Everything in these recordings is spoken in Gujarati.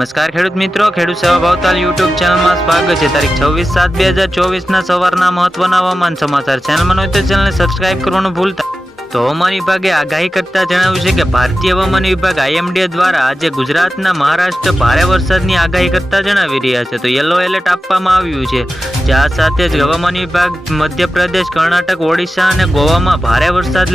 નમસ્કાર, ખેડૂત મિત્રો. ખેડૂત સેવા ભાવતાલ યુટ્યુબ ચેનલમાં સ્વાગત છે. તારીખ છવ્વીસ સાત બે હજાર ચોવીસના સવારના મહત્વના હવામાન સમાચાર. ચેનલમાં હોય તો ચેનલને સબસ્ક્રાઇબ કરવાનું ભૂલતા તો હવામાન વિભાગે આગાહી કરતા જણાવ્યું છે કે ભારતીય હવામાન વિભાગ આઈએમડી દ્વારા આજે ગુજરાતના મહારાષ્ટ્ર ભારે વરસાદની આગાહી કરતા જણાવી રહ્યા છે. તો યલો એલર્ટ આપવામાં આવ્યું છે જ્યાં સાથે જ હવામાન વિભાગ, મધ્યપ્રદેશ, કર્ણાટક, ઓડિશા અને ગોવામાં ભારે વરસાદ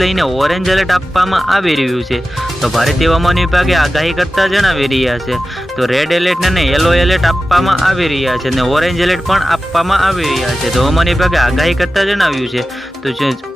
લઈને ઓરેન્જ એલર્ટ આપવામાં આવી રહ્યું છે. તો ભારતીય હવામાન વિભાગે આગાહી કરતા જણાવી રહ્યા છે. તો રેડ એલર્ટ અને યલો એલર્ટ આપવામાં આવી રહ્યા છે અને ઓરેન્જ એલર્ટ પણ આપવામાં આવી રહ્યા છે. તો હવામાન વિભાગે આગાહી કરતા જણાવ્યું છે. તો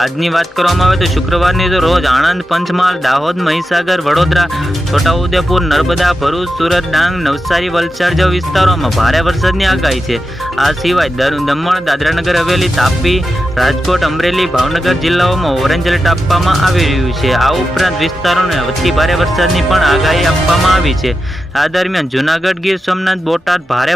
આજની વાત કરવામાં આવે તો શુક્રવારની તો રોજ આણંદ, પંચમહાલ, દાહોદ, મહીસાગર, વડોદરા, છોટાઉદેપુર, નર્મદા, ભરૂચ, સુરત, ડાંગ, નવસારી, વલસાડ જેવા વિસ્તારોમાં ભારે વરસાદની આગાહી છે. આ સિવાય દમણ, દાદરાનગર, હવેલી, તાપી, રાજકોટ, અમરેલી, ભાવનગર જિલ્લાઓમાં ઓરેન્જ એલર્ટ આપવામાં આવી રહ્યું છે. આ ઉપરાંત વિસ્તારોને અતિ ભારે વરસાદની પણ આગાહી આપવામાં આવી છે. આ દરમિયાન જૂનાગઢ ગીર સોમનાથ બોટાદ ભારે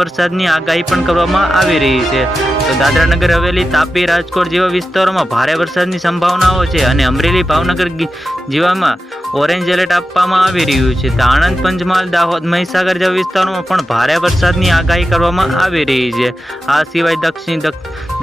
વરસાદની આગાહી પણ કરવામાં આવી રહી છે. તો દાદરાનગર હવેલી, તાપી, રાજકોટ જેવા વિસ્તારોમાં ભારે વરસાદની સંભાવનાઓ છે અને અમરેલી, ભાવનગર જેવામાં ઓરેન્જ એલર્ટ આપવામાં આવી રહ્યું છે. તો આણંદ, પંચમહાલ, દાહોદ, મહીસાગર જેવા વિસ્તારોમાં પણ ભારે વરસાદની આગાહી કરવામાં આવી રહી છે. આ સિવાય દક્ષિણ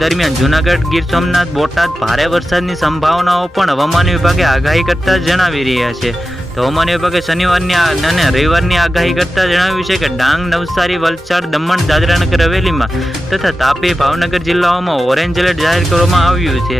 દરમિયાન જૂનાગઢ ગીર સોમનાથ, બોટાદ ભારે વરસાદની સંભાવનાઓ પણ હવામાન વિભાગે આગાહી કરતા જણાવી રહ્યા છે. તો હવામાન વિભાગે શનિવારની અને રવિવારની આગાહી કરતા જણાવ્યું છે કે ડાંગ, નવસારી, વલસાડ, દમણ, દાદરાનગર, હવેલીમાં તથા તાપી, ભાવનગર જિલ્લાઓમાં ઓરેન્જ એલર્ટ જાહેર કરવામાં આવ્યું છે.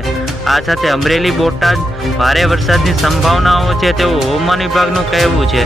આ સાથે અમરેલી, બોટાદ, ભારે વરસાદની સંભાવનાઓ છે તેવું હવામાન વિભાગનું કહેવું છે.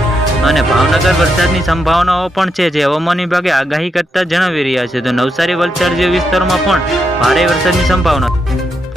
અને ભાવનગર વરસાદની સંભાવનાઓ પણ છે જે હવામાન વિભાગે આગાહી કરતા જણાવી રહ્યા છે. તો નવસારી, વલસાડ જેવા વિસ્તારોમાં પણ ભારે વરસાદની સંભાવના.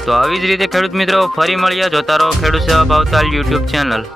તો આવી જ રીતે ખેડૂત મિત્રો, ફરી મળ્યા જોતા રહો ખેડૂત સેવા ભાવતાલ યુટ્યુબ ચેનલ.